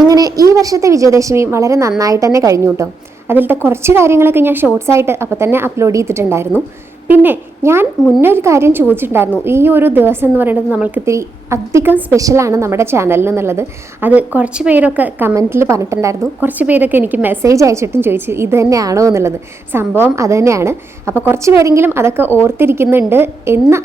അങ്ങനെ ഈ വർഷത്തെ വിജയദശമി വളരെ നന്നായിട്ട് തന്നെ കഴിഞ്ഞു കേട്ടോ. അതിലത്തെ കുറച്ച് കാര്യങ്ങളൊക്കെ ഞാൻ ഷോർട്സ് ആയിട്ട് അപ്പോൾ തന്നെ അപ്ലോഡ് ചെയ്തിട്ടുണ്ടായിരുന്നു. പിന്നെ ഞാൻ മുന്നേ ഒരു കാര്യം ചോദിച്ചിട്ടുണ്ടായിരുന്നു. ഈ ഒരു ദിവസം എന്ന് പറയുന്നത് നമ്മൾക്ക് ഇത്തിരി അധികം സ്പെഷ്യലാണ് നമ്മുടെ ചാനലിൽ എന്നുള്ളത് അത് കുറച്ച് പേരൊക്കെ കമന്റിൽ പറഞ്ഞിട്ടുണ്ടായിരുന്നു. കുറച്ച് പേരൊക്കെ എനിക്ക് മെസ്സേജ് അയച്ചിട്ടും ചോദിച്ചു ഇത് തന്നെയാണോ? എന്നുള്ളത്. സംഭവം അത് തന്നെയാണ്. അപ്പോൾ കുറച്ച് പേരെങ്കിലും അതൊക്കെ ഓർത്തിരിക്കുന്നുണ്ട് എന്ന്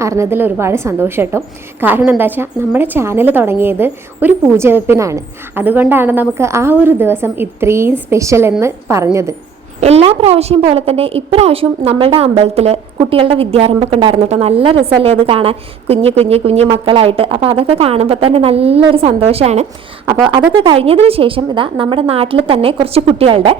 അറിഞ്ഞതിൽ ഒരുപാട് സന്തോഷം കേട്ടോ. കാരണം എന്താ വെച്ചാൽ നമ്മുടെ ചാനൽ തുടങ്ങിയത് ഒരു പൂജവെപ്പിനാണ്. അതുകൊണ്ടാണ് നമുക്ക് ആ ഒരു ദിവസം ഇത്രയും സ്പെഷ്യൽ എന്ന് പറഞ്ഞത്. എല്ലാ പ്രാവശ്യം പോലെ തന്നെ ഇപ്രാവശ്യം നമ്മളുടെ അമ്പലത്തിൽ കുട്ടികളുടെ വിദ്യാരംഭമൊക്കെ ഉണ്ടായിരുന്നു കേട്ടോ. നല്ല രസമല്ലേ അത് കാണാൻ? കുഞ്ഞു കുഞ്ഞു കുഞ്ഞു മക്കളായിട്ട്. അപ്പോൾ അതൊക്കെ കാണുമ്പോൾ തന്നെ നല്ലൊരു സന്തോഷമാണ്. അപ്പോൾ അതൊക്കെ കഴിഞ്ഞതിന് ശേഷം ഇതാ നമ്മുടെ നാട്ടിൽ തന്നെ കുറച്ച് കുട്ടികളുടെ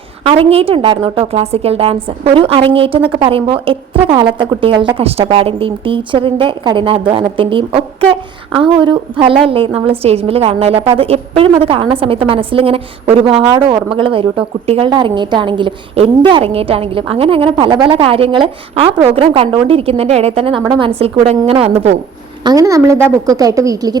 അരങ്ങേറ്റം ഉണ്ടായിരുന്നു കേട്ടോ ക്ലാസിക്കൽ ഡാൻസ് ഒരു അരങ്ങേറ്റം എന്നൊക്കെ പറയുമ്പോൾ എത്ര കാലത്തെ കുട്ടികളുടെ കഷ്ടപ്പാടിന്റെയും ടീച്ചറിന്റെ കഠിനാധ്വാനത്തിന്റെയും ഒക്കെ ആ ഒരു ഫലമല്ലേ നമ്മൾ സ്റ്റേജ് മേൽ കാണണമല്ലോ അപ്പോൾ അത് എപ്പോഴും അത് കാണുന്ന സമയത്ത് മനസ്സിലിങ്ങനെ ഒരുപാട് ഓർമ്മകൾ വരും കേട്ടോ കുട്ടികളുടെ അരങ്ങേറ്റാണെങ്കിലും എന്റെ അരങ്ങേറ്റാണെങ്കിലും അങ്ങനെ അങ്ങനെ പല പല കാര്യങ്ങൾ ആ പ്രോഗ്രാം കണ്ടുകൊണ്ടിരിക്കുന്നതിന്റെ ഇടയിൽ തന്നെ നമ്മുടെ മനസ്സിൽ കൂടെ ഇങ്ങനെ വന്നു പോകും. അങ്ങനെ നമ്മളിതാ ബുക്കൊക്കെ ആയിട്ട് വീട്ടിലേക്ക്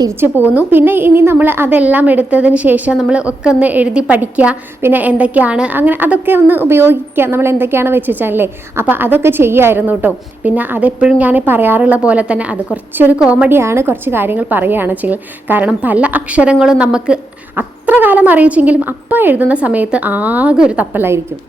തിരിച്ചു പോകുന്നു പിന്നെ ഇനി നമ്മൾ അതെല്ലാം എടുത്തതിന് ശേഷം നമ്മൾ ഒക്കെ ഒന്ന് എഴുതി പഠിക്കുക പിന്നെ എന്തൊക്കെയാണ് അങ്ങനെ അതൊക്കെ ഒന്ന് ഉപയോഗിക്കുക നമ്മൾ എന്തൊക്കെയാണ് വെച്ച് വെച്ചാലേ അപ്പോൾ അതൊക്കെ ചെയ്യുമായിരുന്നു കേട്ടോ. പിന്നെ അതെപ്പോഴും ഞാൻ പറയാറുള്ള പോലെ തന്നെ അത് കുറച്ചൊരു കോമഡിയാണ് കുറച്ച് കാര്യങ്ങൾ പറയുകയാണ് വെച്ചെങ്കിൽ കാരണം പല അക്ഷരങ്ങളും നമുക്ക് അത്ര കാലം അറിയിച്ചെങ്കിലും അപ്പം എഴുതുന്ന സമയത്ത് ആകെ ഒരു തപ്പലായിരിക്കും.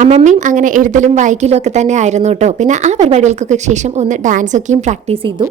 അമ്മമ്മയും അങ്ങനെ എഴുതലും വായിക്കലും ഒക്കെ തന്നെ ആയിരുന്നു കേട്ടോ. പിന്നെ ആ പരിപാടികൾക്കൊക്കെ ശേഷം ഒന്ന് ഡാൻസൊക്കെയും പ്രാക്ടീസ് ചെയ്തു.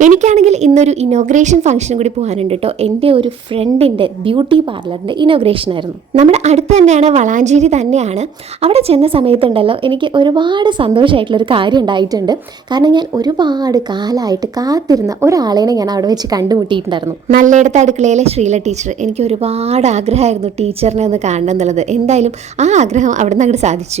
എനിക്കാണെങ്കിൽ ഇന്നൊരു ഇനോഗ്രേഷൻ ഫംഗ്ഷൻ കൂടി പോകാനുണ്ട് കേട്ടോ എന്റെ ഒരു ഫ്രണ്ടിന്റെ ബ്യൂട്ടി പാർലറിന്റെ ഇനോഗ്രേഷൻ ആയിരുന്നു. നമ്മുടെ അടുത്ത് തന്നെയാണ് വളാഞ്ചേരി തന്നെയാണ്. അവിടെ ചെന്ന സമയത്തുണ്ടല്ലോ എനിക്ക് ഒരുപാട് സന്തോഷമായിട്ടുള്ളൊരു കാര്യം ഉണ്ടായിട്ടുണ്ട്. കാരണം ഞാൻ ഒരുപാട് കാലമായിട്ട് കാത്തിരുന്ന ഒരാളേനെ ഞാൻ അവിടെ വെച്ച് കണ്ടുമുട്ടിയിട്ടുണ്ടായിരുന്നു. നല്ലയിടത്ത് അടുക്കളയിലെ ശ്രീല ടീച്ചർ എനിക്ക് ഒരുപാട് ആഗ്രഹമായിരുന്നു ടീച്ചറിനെ ഒന്ന് കാണണം എന്നുള്ളത്. എന്തായാലും ആ ആഗ്രഹം അവിടെ നിന്ന് അങ്ങോട്ട് സാധിച്ചു.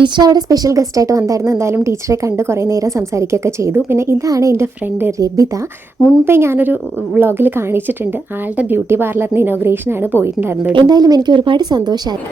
ടീച്ചർ അവിടെ സ്പെഷ്യൽ ഗസ്റ്റായിട്ട് വന്നായിരുന്നു. എന്തായാലും ടീച്ചറെ കണ്ട് കുറേ നേരം സംസാരിക്കുകയൊക്കെ ചെയ്തു. പിന്നെ ഇതാണ് എന്റെ ഫ്രണ്ട് രബിത. മുൻപേ ഞാനൊരു വ്ളോഗിൽ കാണിച്ചിട്ടുണ്ട്. ആളുടെ ബ്യൂട്ടി പാർലറിന്റെ ഇനോഗ്രേഷൻ ആണ് പോയിട്ടുണ്ടായിരുന്നത് എന്തായാലും എനിക്ക് ഒരുപാട് സന്തോഷമായിരുന്നു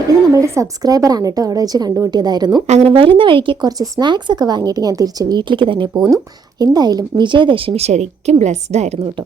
ഇത് നമ്മളുടെ സബ്സ്ക്രൈബർ ആണ് കേട്ടോ. അവിടെ വെച്ച് കണ്ടുമുട്ടിയതായിരുന്നു. അങ്ങനെ വരുന്ന വഴിക്ക് കുറച്ച് സ്നാക്സ് ഒക്കെ വാങ്ങിയിട്ട് ഞാൻ തിരിച്ച് വീട്ടിലേക്ക് തന്നെ പോന്നു. എന്തായാലും വിജയദശമി ശരിക്കും ബ്ലെസ്ഡ് ആയിരുന്നു കേട്ടോ.